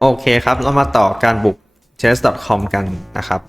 โอเคครับ เรามาต่อการบุก chess.com กันนะครับ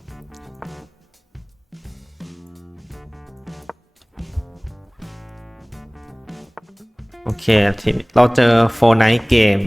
โอเคทีเราเจอ4 Night Game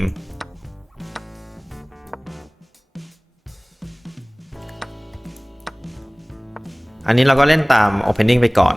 อันนี้เราก็เล่นตาม Opening ไปก่อน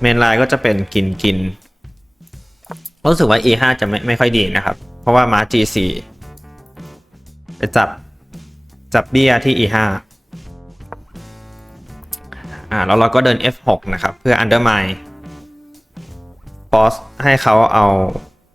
เมนไลน์ก็จะเป็นกินกิน รู้สึกว่า e5 จะไม่ไม่ค่อยดีนะครับ เพราะว่าม้า g4 จะจับจับเบี้ยที่ e5 อ่าแล้วเราก็เดิน f6 นะครับ เพื่อ undermine ฟอสให้เขาเอา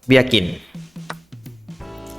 เบี้ยกิน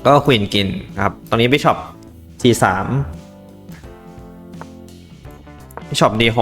ก็ควีนกินนะครับ ตอนนี้ bishop g3 bishop d6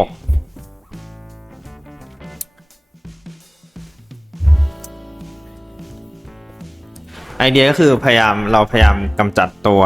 ไอเดียก็คือพยายามเราพยายามกำจัดตัว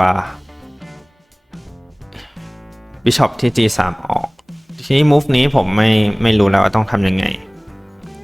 Bishop ที่ G3 ออก ทีนี้ move นี้ผมไม่ไม่รู้แล้วว่าต้องทำยังไง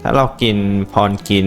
ถ้าเรากินพรกิน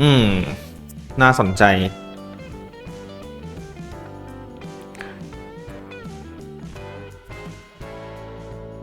อืม น่าสนใจ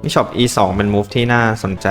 บิชอป e2 เป็นมูฟที่น่าสนใจ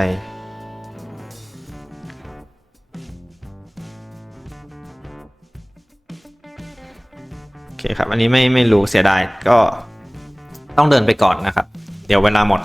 โอเคครับ อันนี้ไม่ไม่รู้เสียดาย ก็ต้องเดินไปก่อนนะครับ เดี๋ยวเวลาหมด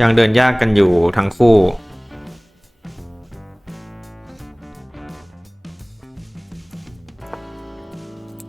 ยังเดินยากกันอยู่ทั้งคู่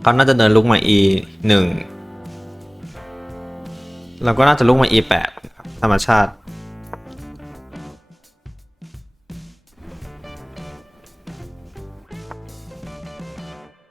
เขาน่าจะเดินลุกมา e หนึ่งแล้วก็น่าจะลุกมา e แปดธรรมชาติ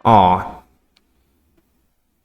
อ๋อ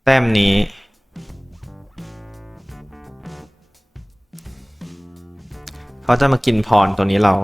แต้มนี้ เขาจะมากินพรตัวนี้เรา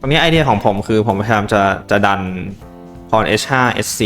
ตรงนี้ไอเดียของผมคือผมพยายามจะจะดันพร h5 sc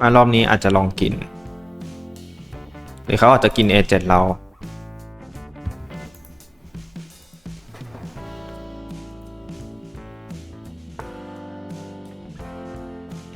มารอบนี้อาจจะลองกิน หรือเขาอาจจะกิน A7 เรา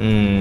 อืม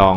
ลอง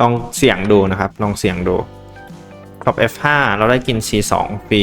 ลองเสี่ยงดูนะครับ ลองเสี่ยงดูท็อป F5 เราได้กิน C2 ฟรี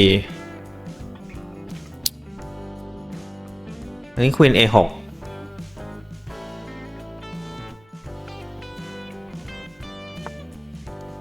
อันนี้ Queen A6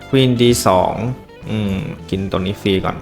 ควีน d2 อืม กินตัวนี้ฟรีก่อน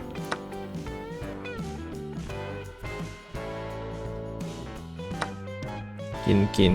กินกิน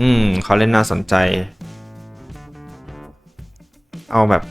อืม เขาเล่นน่าสนใจ เอาแบบ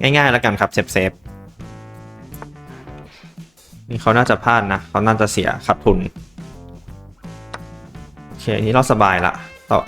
ง่ายๆแล้วกันครับ เซฟเซฟนี่เขาน่าจะพลาดนะ เขาน่าจะเสียขาดทุน โอเคนนี้เราสบายละต่อ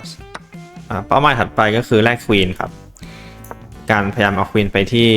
อ่าเป้าหมายถัดไปก็คือแลกควีนครับ การพยายามเอาควีนไปที่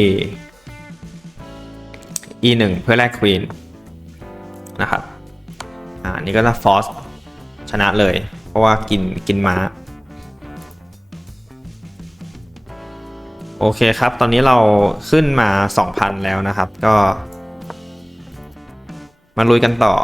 e 1 เพื่อแลกควีนนะครับอ่านี่ก็จะฟอสชนะเลย เพราะว่ากินกินม้า โอเคครับ ตอนนี้เราขึ้นมา 2,000 แล้วนะครับ ก็ มาลุยกันต่อ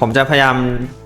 ผมจะพยายาม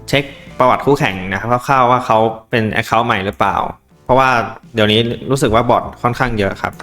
เช็ค ประวัติคู่แข่งนะครับคร่าวๆว่าเขาเป็น Account ใหม่หรือเปล่า เพราะว่าเดี๋ยวนี้รู้สึกว่าบอทค่อนข้างเยอะครับ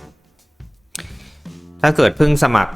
ถ้าเกิดเพิ่งสมัคร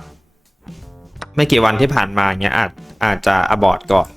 ไม่กี่วันที่ผ่านมาเงี้ยอาจอาจจะอบอร์ดก่อน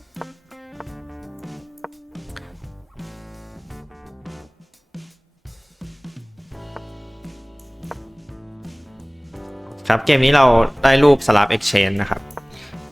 ครับเกมนี้เราได้รูป Slab Exchange นะครับ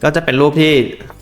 ก็จะเป็นรูปที่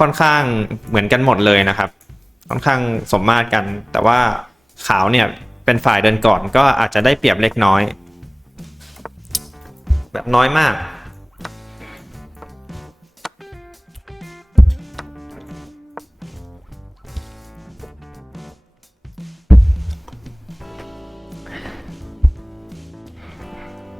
ค่อนข้างเหมือนกันหมดเลยนะครับ ค่อนข้างสมมาตรกัน แต่ว่าขาวเนี่ยเป็นฝ่ายเดินก่อนก็อาจจะได้เปรียบเล็กน้อย แบบน้อยมาก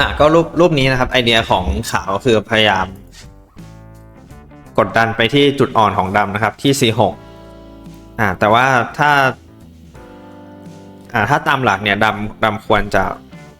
อะก็รูปรูปนี้นะครับ ไอเดียของขาวคือพยายาม กดดันไปที่จุดอ่อนของดำนะครับที่ C6 อ่าแต่ว่าถ้า อ่าถ้าตามหลักเนี่ยดำดำควรจะ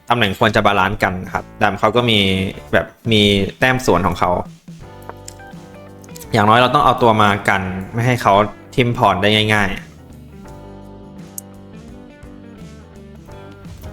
ตำแหน่งควรจะบาลานซ์กันครับดำเขาก็มีแบบมีแต้มส่วนของเขา อย่างน้อยเราต้องเอาตัวมากัน ไม่ให้เขาทิมพอร์ตได้ง่ายๆ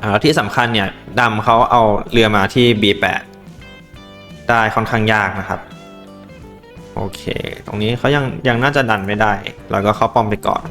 อ่าแล้วที่สำคัญเนี่ยดำเขาเอาเรือมาที่ B8 ได้ค่อนข้างยากนะครับ โอเค ตรงนี้เขายังยังน่าจะดันไม่ได้ แล้วก็เข้าป้อมไปก่อน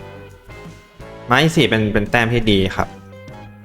ไม้สี่เป็นเป็นแต้มที่ดีครับ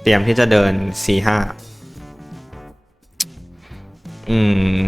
เตรียมที่จะเดิน C5 อืม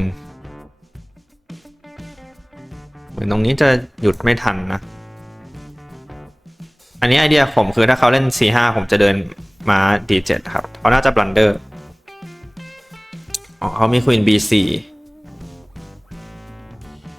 เหมือนตรงนี้จะหยุดไม่ทันนะ อันนี้ไอเดียผมคือถ้าเขาเล่น C5 ผมจะเดินมา D7 ครับเขาน่าจะบลันเดอร์ อ๋อเขามีควีน B4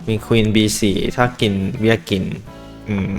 มีควีน B4 ถ้ากินเวียกิน อืม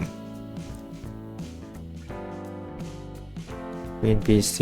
ควีน B4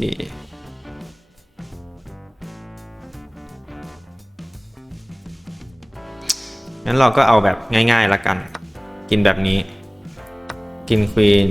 งั้นเราก็เอาแบบง่ายๆละกัน กินแบบนี้ กินควีน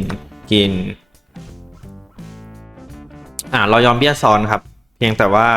กิน อ่าเรายอมเบี้ยซ้อนครับ เพียงแต่ว่า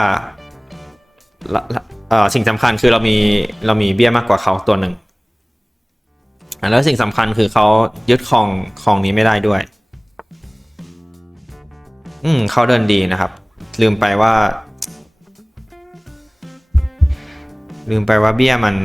สิ่งสำคัญคือเรามีเรามีเบี้ยมากกว่าเขาตัวหนึ่ง แล้วสิ่งสำคัญคือเขายึดครองครองนี้ไม่ได้ด้วย อืมเขาเดินดีนะครับ ลืมไปว่า ลืมไปว่าเบี้ยมัน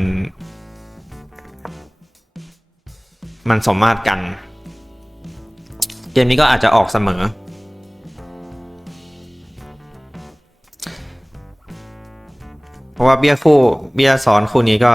มันสมมาตรกัน เกมนี้ก็อาจจะออกเสมอ เพราะว่าเบี้ยคู่ เบี้ยซ้อนคู่นี้ก็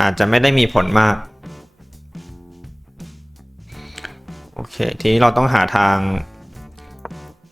อาจจะไม่ได้มีผลมาก โอเค ทีนี้เราต้องหาทาง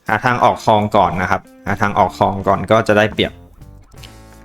หาทางออกคลองก่อนนะครับ หาทางออกคลองก่อนก็จะได้เปรียบ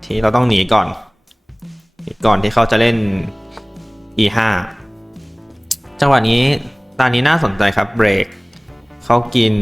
ทีนี้เราต้องหนีก่อน ก่อนที่เขาจะเล่น e5 จังหวะนี้ตานี้น่าสนใจครับเบรกเขากิน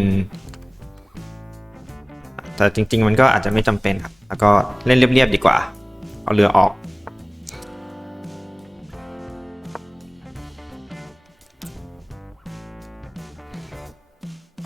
แต่จริง ๆ มันก็อาจจะไม่จำเป็นครับ แล้วก็เล่นเรียบๆดีกว่า เอาเรือออก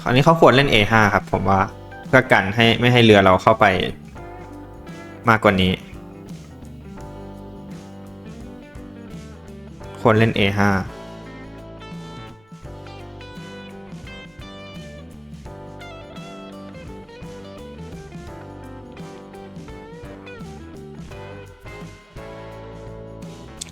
คราวนี้เขาควรเล่น A5 ครับ ผมว่าเพื่อกันให้ไม่ให้เรือเราเข้าไปมากกว่านี้ ควรเล่น A5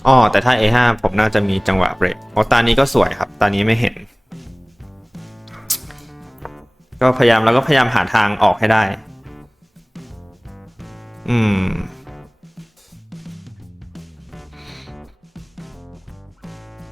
อ๋อแต่ถ้า A5 ผมน่าจะมีจังหวะเบรกโอ้ตานี้ก็สวยครับ ตานี้ไม่เห็น ก็พยายามแล้วก็พยายามหาทางออกให้ได้ อืม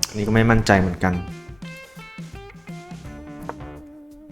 อันนี้ก็ไม่มั่นใจเหมือนกัน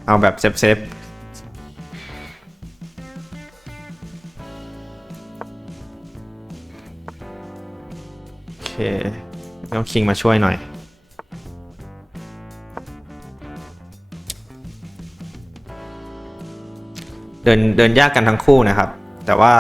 เอาแบบเซฟเซฟโอเคต้องคิงมาช่วยหน่อย เดินเดินยากกันทั้งคู่นะครับ แต่ว่า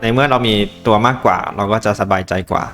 ในเมื่อเรามีตัวมากกว่า เราก็จะสบายใจกว่า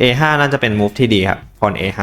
A5 น่าจะเป็นมูฟที่ดีครับพร A5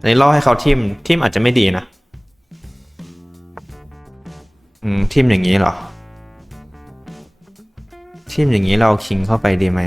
อันนี้ล่อให้เขาทิมทิมอาจจะไม่ดีนะอืมทิมอย่างนี้เหรอทิมอย่างนี้เราคิงเข้าไปดีไหม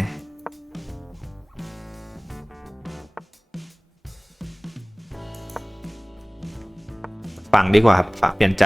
ฝั่งดีกว่าครับฝากเปลี่ยนใจ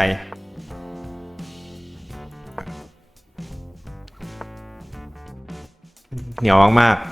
เหนียวมากๆ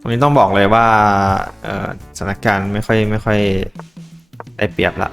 ตรงนี้ต้องบอกเลยว่าสถานการณ์ไม่ค่อยไม่ค่อยได้เปรียบละ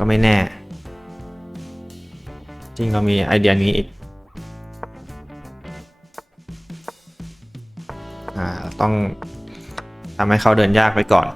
ก็ไม่แน่ จริงเรามีไอเดียนี้อีก อ่าต้องทำให้เขาเดินยากไปก่อน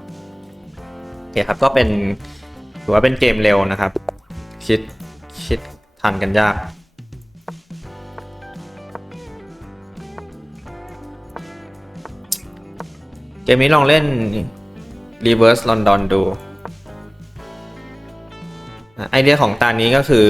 โอเคครับก็เป็นถือว่าเป็นเกมเร็วนะครับ คิดคิดทันกันยากเกมนี้ลองเล่น Reverse London ดู ไอเดียของตานี้ก็คือ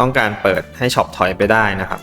ต้องการเปิดให้ช็อปถอยไปได้นะครับ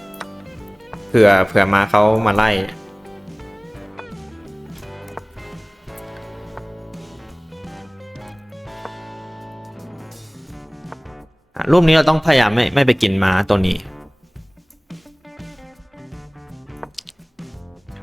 เผื่อเผื่อมาเขามาไล่ รูปนี้เราต้องพยายามไม่ไม่ไปกินม้าตัวนี้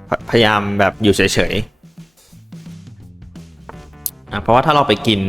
พพยายามแบบอยู่เฉยๆเพราะว่าถ้าเราไปกิน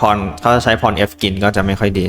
พรเขาจะใช้พร F กินก็จะไม่ค่อยดี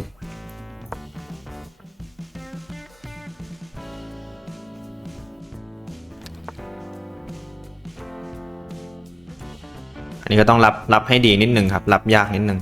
อันนี้ก็ต้องรับรับให้ดีนิดนึงครับ รับยากนิดนึง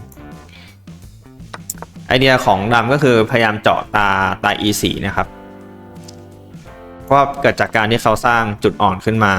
ไอเดียของดำก็คือพยายามเจาะตาตา E4 นะครับ เพราะเกิดจากการที่เขาสร้างจุดอ่อนขึ้นมา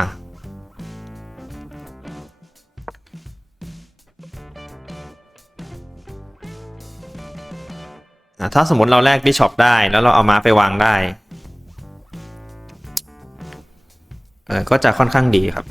ถ้าสมมติเราแลกบิชอปได้แล้วเราเอาม้าไปวางได้เออก็จะค่อนข้างดีครับ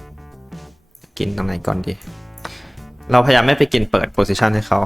กินตรงไหนก่อนดี เราพยายามไม่ไปกินเปิดโพซิชันให้เขา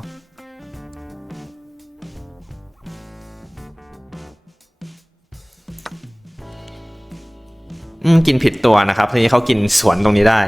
อืมกินผิดตัวนะครับทีนี้เขากินสวนตรงนี้ได้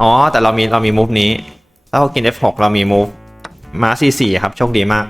อ๋อ แต่เรามีเรามีมูฟนี้ ถ้าเขากิน F6 เรามีมูฟม้า C4 ครับ โชคดีมาก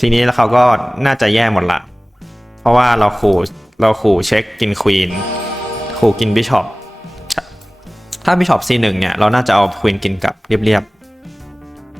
ทีนี้แล้วเขาก็น่าจะแย่หมดละ เพราะว่าเราขู่เราขู่เช็คกินควีนขู่กินบิชอปถ้าบิชอป C1 เนี่ยเราน่าจะเอาควีนกินกับเรียบ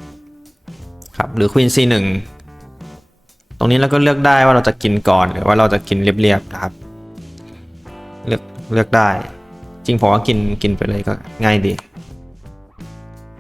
ๆครับหรือควีน C1 ตรงนี้เราก็เลือกได้ว่าเราจะกินก่อนหรือว่าเราจะกินเรียบๆนะครับ เลือกเลือกได้ จริงผมว่ากินกินไปเลยก็ง่ายดี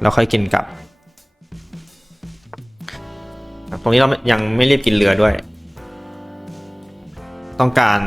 แล้วค่อยกินกลับ ตรงนี้เรายังไม่รีบกินเรือด้วย ต้องการ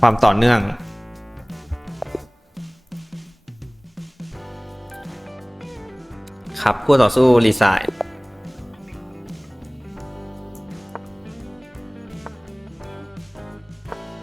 ความต่อเนื่อง ครับคู่ต่อสู้รีไซน์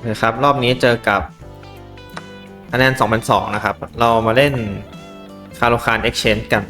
นะครับรอบนี้เจอกับคะแนน 2002 นะครับ เรามาเล่นคาร์โลคารเอ็กชแนนกัน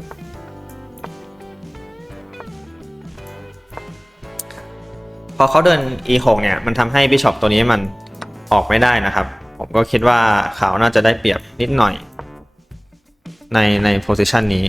อเขาเดิน e6 เนี่ยมันทำให้บิชอปตัวนี้มันออกไม่ได้นะครับ ผมก็คิดว่าเขาน่าจะได้เปรียบนิดหน่อย ในในโพซิชันนี้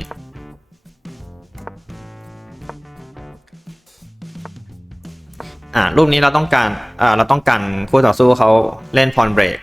อ่ารูปนี้เราต้องการอ่าเราต้องการคู่ต่อสู้เขาเล่นพรเบรก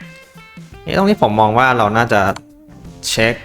นี่ตรงนี้ผมมองว่าเราน่าจะเช็ค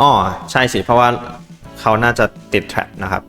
อ๋อใช่สิ เพราะว่าเขาน่าจะติดแทร็นะครับ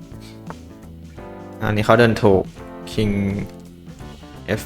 อันนี้เขาเดินถูก king f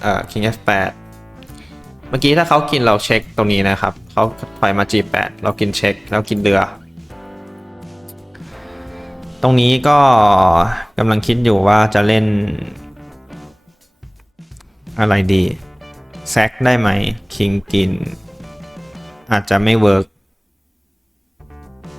เอ่อ king f8 เมื่อกี้ถ้าเขากินเราเช็คตรงนี้นะครับ เขาถอยมา g8 เรากินเช็คแล้วกินเรือ ตรงนี้ก็กำลังคิดอยู่ว่าจะเล่น อะไรดีแซกได้ไหมคิงกิน อาจจะไม่เวิร์ก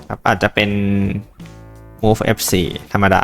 ครับอาจจะเป็น move f4 ธรรมดา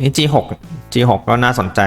นี่ G6 G6 ก็น่าสนใจ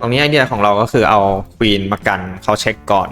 ตรงนี้ไอเดียของเราก็คือเอาควีนมากันเขาเช็คก่อน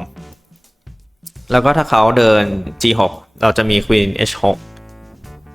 แล้วก็ถ้าเขาเดิน G6 เราจะมีควีน H6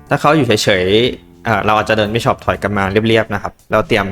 ถ้าเขาอยู่เฉยๆเราอาจจะเดินไม่ชอบถอยกลับมาเรียบๆนะครับแล้วเตรียม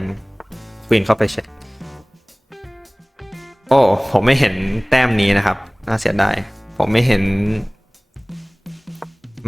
ควีนเข้าไปเช็ค โอ้ผมไม่เห็นแต้มนี้นะครับ น่าเสียดายผมไม่เห็น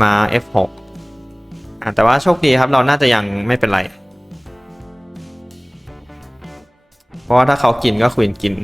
มา F6 อะแต่ว่าโชคดีครับเราน่าจะยังไม่เป็นไร เพราะว่าถ้าเขากินก็ควีนกิน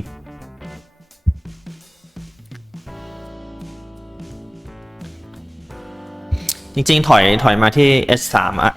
จริงๆ ถอยถอยมาที่ S3 อะ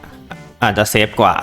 อาจจะเซฟกว่า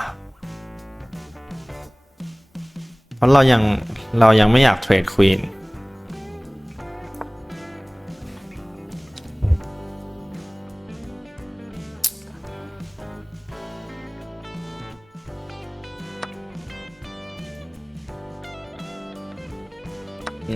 เพราะเรายังเรายังไม่อยากเทรดควีน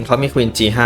เขามีควีน G5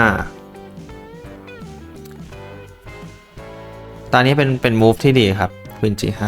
ตอนนี้เป็น เป็นมูฟที่ดีครับควีน G5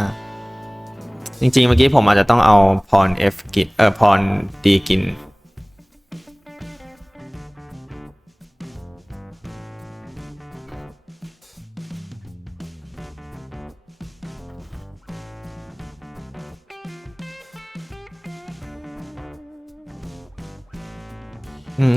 จริง ๆ เมื่อกี้ผมอาจจะต้องเอาพร F กิน เออพร D กิน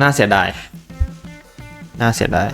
น่าเสียดาย น่าเสียดาย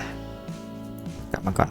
กลับมาก่อน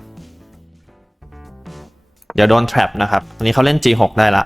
เดี๋ยวโดน trap นะครับอันนี้เขาเล่น G6 ได้ละ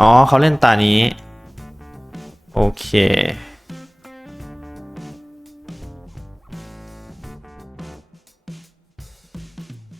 อ๋อเขาเล่นตานี้ โอเค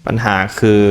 ปัญหาคือ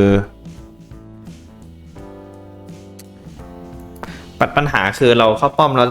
ปัดปัญหาคือเราเข้าป้อมแล้ว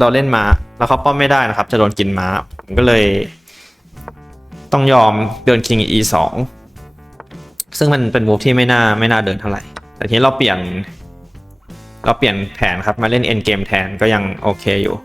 เราเล่นม้าเราเขาป้อมไม่ได้นะครับ จะโดนกินม้าผมก็เลย ต้องยอมเดิน King E 2ซึ่งมันเป็นมูฟที่ไม่น่าไม่น่าเดินเท่าไหร่ แต่ทีนี้เราเปลี่ยน เราเปลี่ยนแผนครับมาเล่น end game แทนก็ยังโอเคอยู่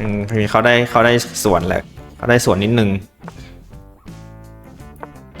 อืมทีนี้เขาได้เขาได้ส่วนแหละเขาได้ส่วนนิดนึง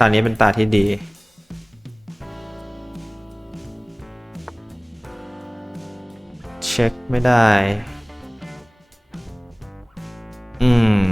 ตานี้เป็นตาที่ดี เช็คไม่ได้ อืม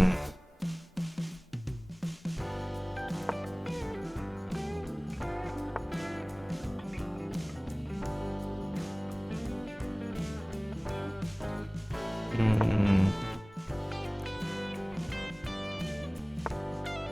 อืม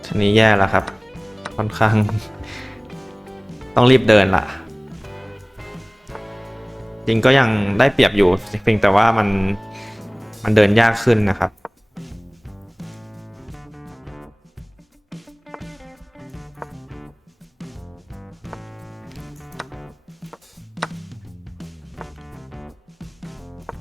ทีนี้แย่แล้วครับ ค่อนข้าง ต้องรีบเดินละจริงก็ยังได้เปรียบอยู่เพียงแต่ว่ามันมันเดินยากขึ้นนะครับ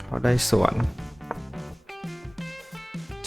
เขาได้สวน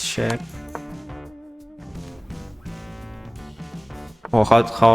เช็ค โอ้เขาเขา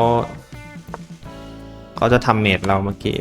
เขาจะทำเมดเราเมื่อกี้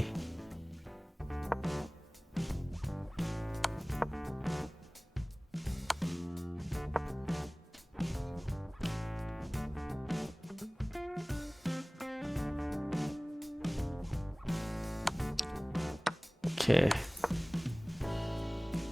โอเค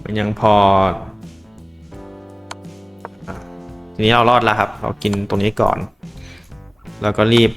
มันยังพอ ทีนี้เรารอดแล้วครับ เรากินตรงนี้ก่อน แล้วก็รีบ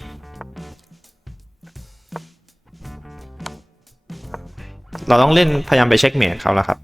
เราต้องเล่นพยายามไปเช็คเมดเขาแล้วครับ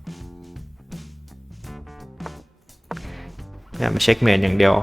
พยายามไปเช็คเมดอย่างเดียว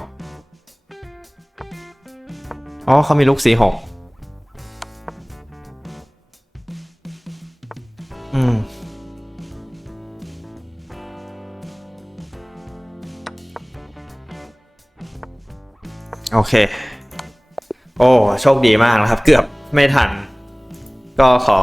อ๋อเขามีลูกสีหกอืมโอเค โชคดีมากนะครับ เกือบไม่ทัน ก็ขอ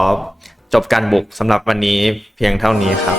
จบการบุกสำหรับวันนี้เพียงเท่านี้ครับ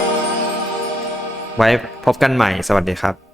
ไว้พบกันใหม่สวัสดีครับ